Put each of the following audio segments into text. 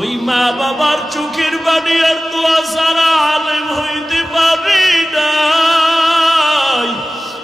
ওই মা বাবার চোখের বাণী আর দোয়া সারা আলেম হইতে পারি নাই।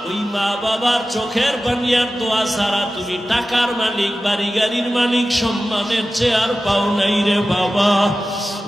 ওই মা বাবার চোখের পানি আর দোয়া সারা তুমি টাকার মালিক বাড়ি গাড়ির মালিক, সম্মানের চেয়ার পাও নাই রে বাবা।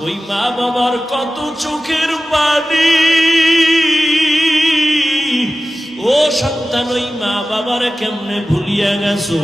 ওই মা বাবার কত চোখের পানি ও সন্তান, ওই মা বাবারে কেমনে ভুলিয়া গেছো?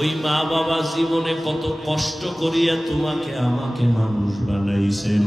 ওই মা বাবা জীবনে কত কষ্ট করিয়া তোমাকে আমাকে মানুষ বানাইছেন।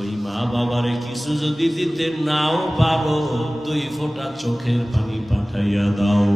ওই মা বাবারে কিছু যদি দিতে নাও পারো, দুই ফোঁটা চোখের পানি পাঠাইয়া দাও।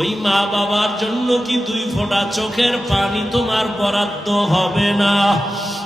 ওই মা বাবার জন্য কি দুই ফোঁটা চোখের পানি তোমার বরাদ্দ হবে না?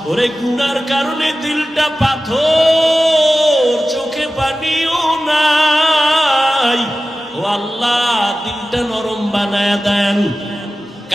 ওরে গুনার কারণে দিলটা পাথর।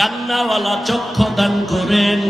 কান্নাওয়ালা চক্ষু দান করেন।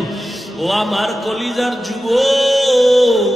ও আমার কলিজার যুব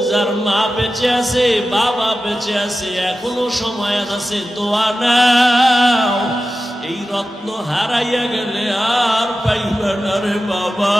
যার মা বেঁচে আছে, বাবা বেঁচে আছে, এখনও সময় আছে, দোয়া নাও। এই রত্ন হারাইয়া গেলে আর পাইবা না রে বাবা।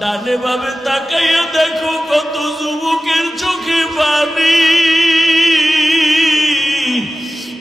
ডানে ভাবে তাকাইয়া দেখো কত যুবকের চোখে পানি।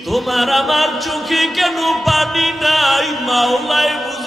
তোমার আমার চোখে কেন পানি নাই? মাওলায় বুঝি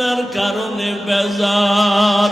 গুনার কারণে বেজার।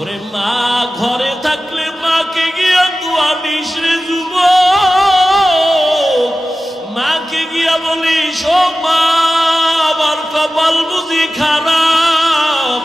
ওরে মা, ঘরে থাকলে মাকে গিয়া দোয়া নিস রে যুব মাকে গিয়া বলিস, ও মা কপাল বুঝি খারাপ।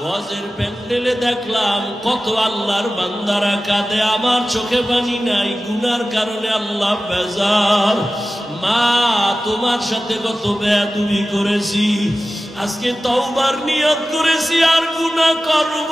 ওয়াজের প্যান্ডেলে দেখলাম, কত আল্লাহর বান্দারা কাঁদে। আমার চোখে পানি নাই, গুনার কারণে আল্লাহ বেজার। মা, তোমার সাথে কত বেয়াদুবি করেছি। আজকে তওবার নিয়ত করেছি, আর গুনাহ করব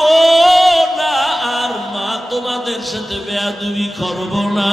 না। আর মা তোমাদের সাথে বেয়াদুবি করব না।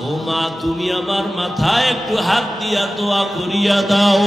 ও মা, তুমি আমার মাথায় একটু হাত দিয়া দোয়া করিয়া দাও।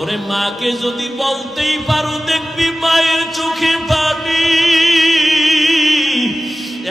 ওরে মাকে যদি বলতেই পারো, দেখবি মায়ের চোখে পানি।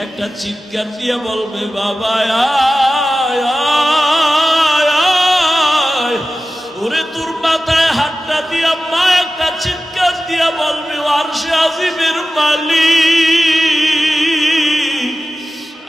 একটা চিৎকার দিয়ে বলবে, বাবা। ওরে তোর মাথায় হাতটা দিয়া মা একটা চিৎকার দিয়া বলবে আর সে আজিমের মালিক,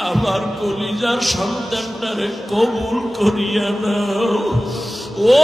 আমার কলিজার সন্তানটারে কবুল করিয়া নাও। ও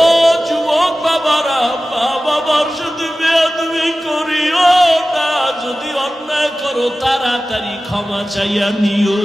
যুবক বাবারা, মা বাবার সাথে বেয়াদবি করিও না, যদি অন্যায় করো, তাড়াতাড়ি ক্ষমা চাইয়া নিও।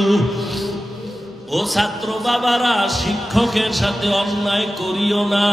ও ছাত্র বাবারা, শিক্ষকের সাথে অন্যায় করিও না।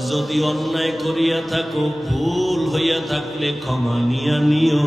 যদি অন্যায় করিয়া থাকো, ভুল হইয়া থাকলে ক্ষমা নিয়া নিও।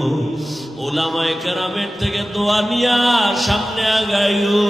ওলামায় কেরামের থেকে দোয়া নিয়া সামনে আগাইও।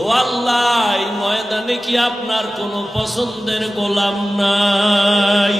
ও আল্লাহ ময়দানে কি আপনার কোনো পছন্দের গোলাম নাই?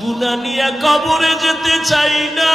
গুনা নিয়া কবরে যেতে চাই না।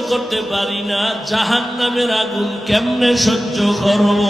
করতে পারি না। জাহান নামের আগুন কেমনে সহ্য করব?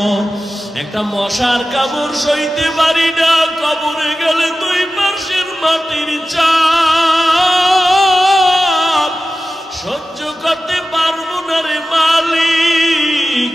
একটা মশার কামড় সইতে পারি না। কবরে গেলে দুই পার্শ্বের মাটির চাপ। সহ্য করতে পারব না রে মালিক।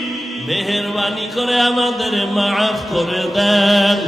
মেহরবানি করে আমাদের মাফ করে দেন।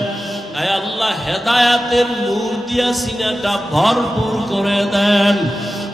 আয় আল্লাহ, হেদায়াতের নূর দিয়া সিনাটা ভরপুর করে দেন।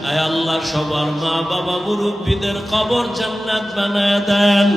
আয় আল্লাহ সবার মা বাবা মুরব্বীদের কবর জান্নাত বানায় দেন।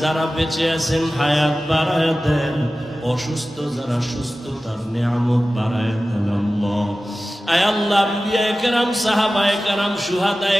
যারা বেঁচে আছেন, হায়াত বাড়ায় দেন। অসুস্থ যারা সুস্থ, তার নিয়ামত বাড়ায় দেন আয় আল্লাহ কেরাম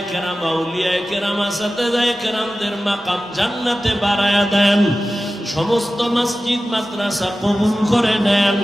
কেরাম আউলিয়ায়ে কেরাম মাকাম জান্নাতে বাড়ায়া দেন। সমস্ত মসজিদ মাদ্রাসা কবুল করে নেন।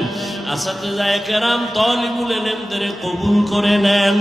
আসাতেজায়ে কেরাম তালিবুল ইলমদের কবুল করে নেন।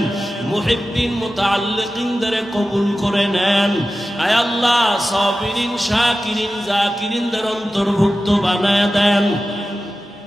মুহিব্বিন মুতাআল্লিকিনদের কবুল করে নেন। আয় আল্লাহ, সাবিরিন, শাকিরিন জাকিরিনদের অন্তর্ভুক্ত বানায় দেন।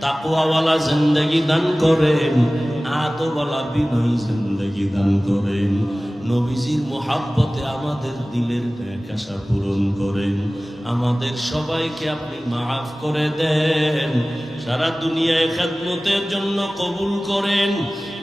তাকুয়াওয়ালা জিন্দগি দান করেন আদবলা বিনয় জিন্দগি দান করেন। নবীজির মোহাব্বতে আমাদের দিলের আশা পূরণ করেন। আমাদের সবাইকে আপনি মাফ করে দেন। সারা দুনিয়ায় খেদমতের জন্য কবুল করেন।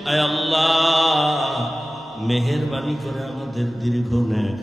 আয় আল্লাহ, মেহেরবানি করে আমাদের দীর্ঘ ন্যায়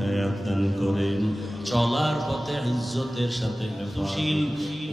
করেন। চলার পথে ইজ্জতের সাথে সুশীল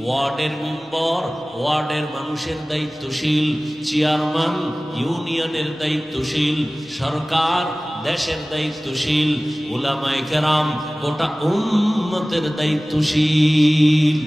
ওয়ার্ডের মেম্বার, ওয়ার্ডের মানুষের দায়িত্বশীল, চেয়ারম্যান, ইউনিয়নের দায়িত্বশীল, সরকার দেশের দায়িত্বশীল উলামায়ে কেরাম গোটা উম্মতের দায়িত্বশীল।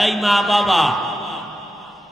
এই মা বাবা,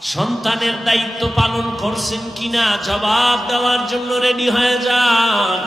সন্তানের দায়িত্ব পালন করছেন কিনা জবাব দেওয়ার জন্য রেডি হয়ে যান।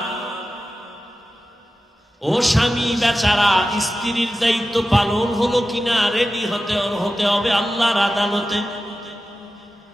ও স্বামী বেচারা, স্ত্রীর দায়িত্ব পালন হলো কিনা রেডি হতে হতে হবে আল্লাহর আদালতে।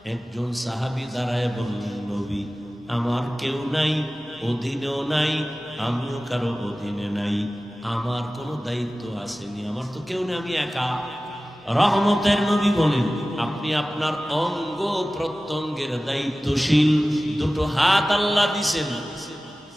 একজন সাহাবি দাঁড়ায় বললেন, নবী, আমার কেউ নাই অধীনেও নাই, আমিও কারও অধীনে নাই। আমার কোনো দায়িত্ব আসেনি, আমার তো কেউ নেই, আমি একা। রহমতের নবী বলেন, আপনি আপনার অঙ্গ প্রত্যঙ্গের দায়িত্বশীল, দুটো হাত আল্লাহ দিছেন।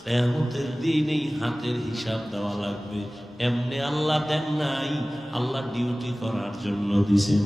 কেয়ামতের দিন এই হাতের হিসাব দেওয়া লাগবে। এমনি আল্লাহ দেন নাই, আল্লাহ ডিউটি করার জন্য দিছেন।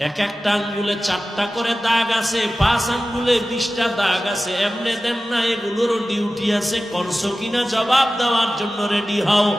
এক একটা আঙ্গুলে চারটা করে দাগ আছে, পাঁচ আঙ্গুলে বিশটা দাগ আছে, এমনি দেন না এগুলোরও ডিউটি আছে, করছ কিনা জবাব দেওয়ার জন্য রেডি হও।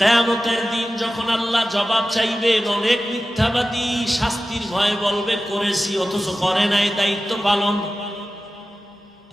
কেয়ামতের দিন যখন আল্লাহ জবাব চাইবেন, অনেক মিথ্যাবাদী শাস্তির ভয় বলবে, করেছি, অথচ করে নাই, দায়িত্ব পালন।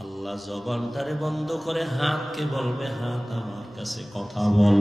আল্লাহ জবানটারে বন্ধ করে হাতকে বলবে, হাত আমার কাছে কথা বল।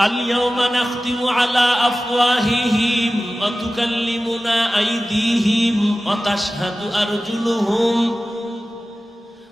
اليوم نختم على أفواههم وتكلمنا أيديهم وتشهد أرجلهم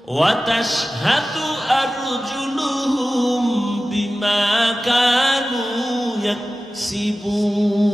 وتشهد أرجلهم بما كانوا يكسبون.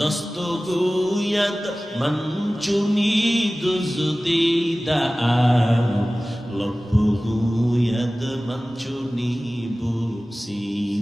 دستگوید من چونی دزدیده ام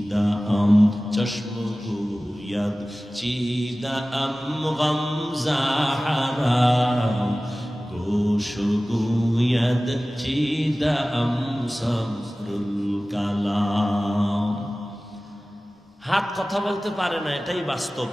بوسیده ام چشم گوید چیده ام غمزه حرام گوش گوید چیده ام صبر الکلام হাত কথা বলতে পারে না এটাই বাস্তব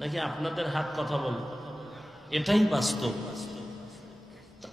নাকি আপনাদের হাত কথা বলে এটাই বাস্তব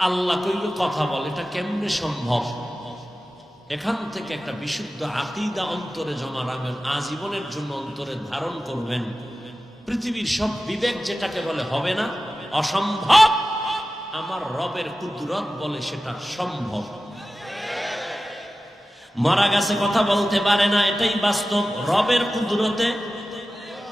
আল্লাহ কইলে কথা বলে এটা কেমনে সম্ভব এখান থেকে একটা বিশুদ্ধ আকিদা অন্তরে জমা রাখবেন, আজীবনের জন্য অন্তরে ধারণ করবেন। পৃথিবীর সব বিবেক যেটাকে বলে হবে না, অসম্ভব। আমার রবের কুদরত বলে সেটা সম্ভব। মারা গেছে কথা বলতে পারে না, এটাই বাস্তব। রবের কুদরতে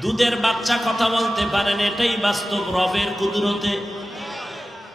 দুধের বাচ্চা কথা বলতে পারে না, এটাই বাস্তব। রবের কুদরতে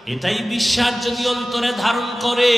এটাই বিশ্বাস যদি অন্তরে ধারণ করে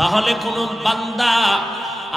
তাহলে কোন বান্দা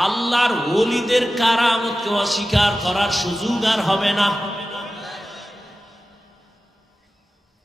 আল্লাহর ওলিদের কারামতকে অস্বীকার করার সুযোগ আর হবে না।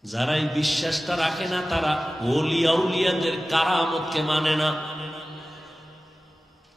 যারা এই বিশ্বাসটা রাখে না, তারা ওলিয়া উলিয়াদের কারামতকে মানে না।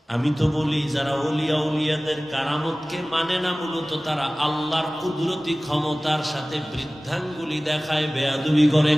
আমি তো বলি, যারা ওলিয়া উলিয়াদের কারামতকে মানে না, মূলত তারা আল্লাহর কুদরতি ক্ষমতার সাথে বৃদ্ধাঙ্গুলি দেখায়, বেয়াদুবি করে।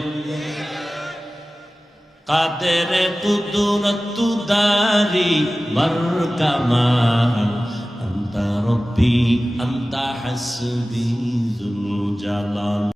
কাদের কুদরত দারি মারকামাল আন্তা রব্বি আন্তা হাসবি জুল জালাল।